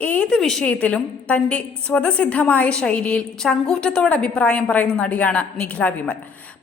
ഏത് വിഷയത്തിലും തന്റെ സ്വതസിദ്ധമായ ശൈലിയിൽ ചങ്കൂറ്റത്തോട് അഭിപ്രായം പറയുന്ന നടിയാണ് നിഖില വിമൽ.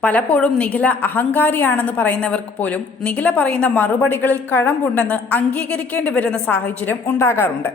പലപ്പോഴും നിഖില അഹങ്കാരിയാണെന്ന് പറയുന്നവർക്ക് പോലും നിഖില പറയുന്ന മറുപടികളിൽ കഴമ്പുണ്ടെന്ന് അംഗീകരിക്കേണ്ടി വരുന്ന സാഹചര്യം ഉണ്ടാകാറുണ്ട്.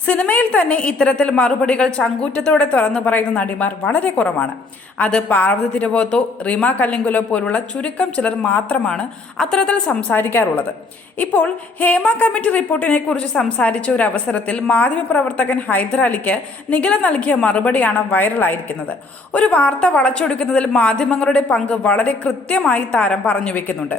സിനിമയിൽ തന്നെ ഇത്തരത്തിൽ മറുപടികൾ ചങ്കൂറ്റത്തോടെ തുറന്നു പറയുന്ന നടിമാർ വളരെ കുറവാണ്. അത് പാർവതി തിരുവോത്തോ റിമ കല്ലിങ്കുലോ പോലുള്ള ചുരുക്കം ചിലർ മാത്രമാണ് അത്തരത്തിൽ സംസാരിക്കാറുള്ളത്. ഇപ്പോൾ ഹേമ കമ്മിറ്റി റിപ്പോർട്ടിനെ കുറിച്ച് സംസാരിച്ച ഒരു അവസരത്തിൽ മാധ്യമപ്രവർത്തകൻ ഹൈദരാലിക്ക് നിഖില നൽകിയ മറുപടിയാണ് വൈറലായിരിക്കുന്നത്. ഒരു വാർത്ത വളച്ചൊടുക്കുന്നതിൽ മാധ്യമങ്ങളുടെ പങ്ക് വളരെ കൃത്യമായി താരം പറഞ്ഞു വെക്കുന്നുണ്ട്.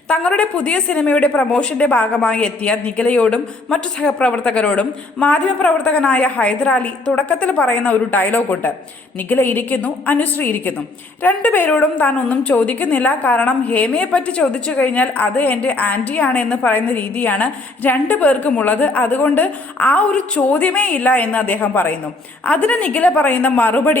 തങ്ങളുടെ പുതിയ സിനിമയുടെ പ്രമോഷന്റെ ഭാഗമായി എത്തിയ നിഖിലയോടും മറ്റു സഹപ്രവർത്തകരോടും മാധ്യമപ്രവർത്തകനായ ഹൈദരാലി തുടക്കത്തിൽ പറയുന്ന ഒരു ഡയലോഗ് ഉണ്ട് നിഖില ഇരിക്കുന്നു അനുശ്രീ ഇരിക്കുന്നു. രണ്ടുപേരോടും താൻ ഒന്നും ചോദിക്കുന്നില്ല. കാരണം ഹേമയെ പറ്റി ചോദിച്ചു കഴിഞ്ഞാൽ അത് എന്റെ ആന്റിയാണ് എന്ന് പറയുന്ന രീതിയാണ് രണ്ടു പേർക്കുമുള്ളത്. അതുകൊണ്ട് ആ ഒരു ചോദ്യമേ ഇല്ല എന്ന് അദ്ദേഹം പറയുന്നു. അതിന് നിഖില പറയുന്ന മറുപടി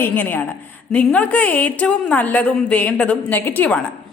ഇങ്ങനെയാണ്. നിങ്ങൾക്ക് ഏറ്റവും നല്ലതും വേണ്ടതും നെഗറ്റീവാണ്.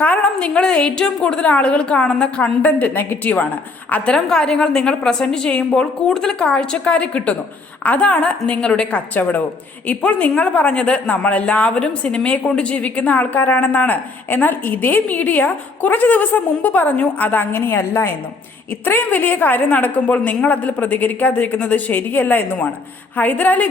കാരണം നിങ്ങൾ ഏറ്റവും കൂടുതൽ ആളുകൾ കാണുന്ന കണ്ടന്റ് നെഗറ്റീവാണ് അത്തരം കാര്യങ്ങൾ നിങ്ങൾ പ്രസന്റ് ചെയ്യുമ്പോൾ കൂടുതൽ കാഴ്ചക്കാരെ കിട്ടുന്നു. അതാണ് നിങ്ങളുടെ കച്ചവടവും. ഇപ്പോൾ നിങ്ങൾ പറഞ്ഞത് നമ്മളെല്ലാവരും സിനിമയെ കൊണ്ട് ജീവിക്കുന്ന ആൾക്കാരാണെന്നാണ്. എന്നാൽ ഇതേ മീഡിയ കുറച്ച് ദിവസം മുമ്പ് പറഞ്ഞു അത് അങ്ങനെയല്ല എന്നും. ഇത്രയും വലിയ കാര്യം നടക്കുമ്പോൾ നിങ്ങൾ അതിൽ പ്രതികരിക്കാതിരിക്കുന്നത് ശരിയല്ല എന്നുമാണ്. ഹൈദരാലി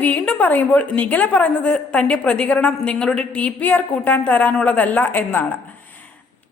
വീണ്ടും പറയുമ്പോൾ നിഖില പറയുന്നത് തന്റെ പ്രതികരണം നിങ്ങളുടെ ടി കൂട്ടാൻ തരാനുള്ളതല്ല എന്നാണ്.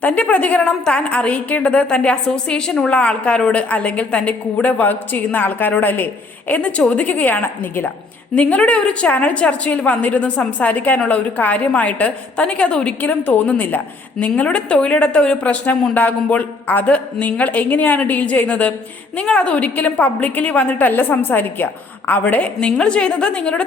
തന്റെ പ്രതികരണം താൻ അറിയിക്കേണ്ടത് തന്റെ അസോസിയേഷൻ ഉള്ള ആൾക്കാരോട് അല്ലെങ്കിൽ തന്റെ കൂടെ വർക്ക് ചെയ്യുന്ന ആൾക്കാരോടല്ലേ എന്ന് ചോദിക്കുകയാണ് നിഖില. നിങ്ങളുടെ ഒരു ചാനൽ ചർച്ചയിൽ വന്നിരുന്നു സംസാരിക്കാനുള്ള ഒരു കാര്യമായിട്ട് തനിക്കത് ഒരിക്കലും തോന്നുന്നില്ല. നിങ്ങളുടെ തൊഴിലിടത്ത് ഒരു പ്രശ്നം ഉണ്ടാകുമ്പോൾ അത് നിങ്ങൾ എങ്ങനെയാണ് ഡീൽ ചെയ്യുന്നത്? നിങ്ങൾ അത് ഒരിക്കലും പബ്ലിക്കലി വന്നിട്ടല്ല സംസാരിക്കുക. അവിടെ നിങ്ങൾ ചെയ്യുന്നത് നിങ്ങളുടെ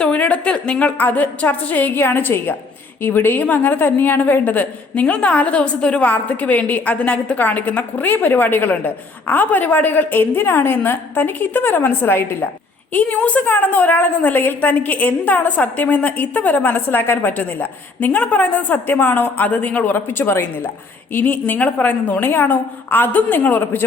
തൊഴിലിടത്തിൽ നിങ്ങൾ അത് ചർച്ച ചെയ്യുകയാണ് ചെയ്യുക. ഇവിടെയും അങ്ങനെ തന്നെയാണ് വേണ്ടത്. നിങ്ങൾ നാല് ദിവസത്തെ ഒരു വാർത്തയ്ക്ക് വേണ്ടി അതിനകത്ത് കാണിക്കുന്ന കുറേ പരിപാടികളുണ്ട്. ആ പരിപാടികൾ എന്തിനാണ് എന്ന് തനിക്ക് ഇതുവരെ മനസ്സിലായിട്ടില്ല. ഈ ന്യൂസ് കാണുന്ന ഒരാളെന്ന നിലയിൽ തനിക്ക് എന്താണ് സത്യമെന്ന് ഇത്തവരെ മനസ്സിലാക്കാൻ പറ്റുന്നില്ല. നിങ്ങൾ പറയുന്നത് സത്യമാണോ? അത് നിങ്ങൾ ഉറപ്പിച്ചു പറയുന്നില്ല. ഇനി നിങ്ങൾ പറയുന്നത് നുണയാണോ? അതും നിങ്ങൾ ഉറപ്പിച്ചു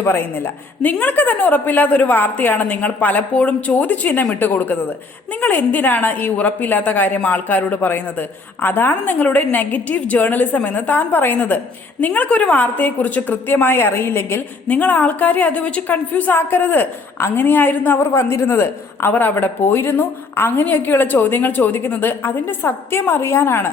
പറയുന്നില്ല. നിങ്ങൾക്ക് തന്നെ ഉറപ്പില്ലാത്ത ഒരു വാർത്തയാണ് നിങ്ങൾ പലപ്പോഴും ചോദ്യചിഹ്നം ഇട്ട് കൊടുക്കുന്നത്. നിങ്ങൾ എന്തിനാണ് ഈ ഉറപ്പില്ലാത്ത കാര്യം ആൾക്കാരോട് പറയുന്നത്? അതാണ് നിങ്ങളുടെ നെഗറ്റീവ് ജേർണലിസം എന്ന് താൻ പറയുന്നത്. നിങ്ങൾക്കൊരു വാർത്തയെക്കുറിച്ച് കൃത്യമായി അറിയില്ലെങ്കിൽ നിങ്ങൾ ആൾക്കാരെ അത് വെച്ച് കൺഫ്യൂസ് ആക്കരുത്. അങ്ങനെയായിരുന്നു അവർ വന്നിരുന്നത്. അവർ അവിടെ പോയിരുന്നു. അങ്ങനെയൊക്കെയുള്ള ചോദ്യങ്ങൾ ചോദിക്കുന്നത് അതിന്റെ സത്യം അറിയാനാണ്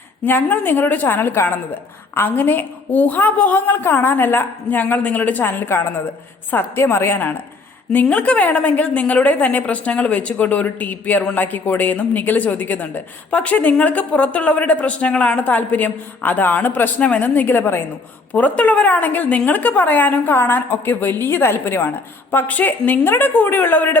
ഞങ്ങൾ നിങ്ങളുടെ ചാനൽ കാണുന്നത്. അങ്ങനെ ഊഹാപോഹങ്ങൾ കാണാനല്ല ഞങ്ങൾ നിങ്ങളുടെ ചാനൽ കാണുന്നത്. സത്യം അറിയാനാണ്. നിങ്ങൾക്ക് വേണമെങ്കിൽ നിങ്ങളുടെ തന്നെ പ്രശ്നങ്ങൾ വെച്ചുകൊണ്ട് ഒരു ടി പി ആർ ഉണ്ടാക്കിക്കൂടെ എന്നും നിഖിൽ ചോദിക്കുന്നുണ്ട്. പക്ഷെ നിങ്ങൾക്ക് പുറത്തുള്ളവരുടെ പ്രശ്നങ്ങളാണ് താല്പര്യം. അതാണ് പ്രശ്നമെന്നും നിഖിൽ പറയുന്നു. പുറത്തുള്ളവരാണെങ്കിൽ നിങ്ങൾക്ക് പറയാനും കാണാൻ ഒക്കെ വലിയ താല്പര്യമാണ്. പക്ഷേ നിങ്ങളുടെ കൂടെയുള്ളവരുടെ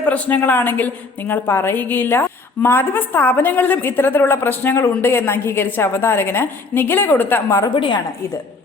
പ്രശ്നങ്ങളാണെങ്കിൽ നിങ്ങൾ പറയുകയില്ല. മാധ്യമ സ്ഥാപനങ്ങളിലും ഇത്തരത്തിലുള്ള പ്രശ്നങ്ങൾ ഉണ്ട് എന്ന് അംഗീകരിച്ച അവതാരകന് നിഖിലെ കൊടുത്ത മറുപടിയാണ് ഇത്.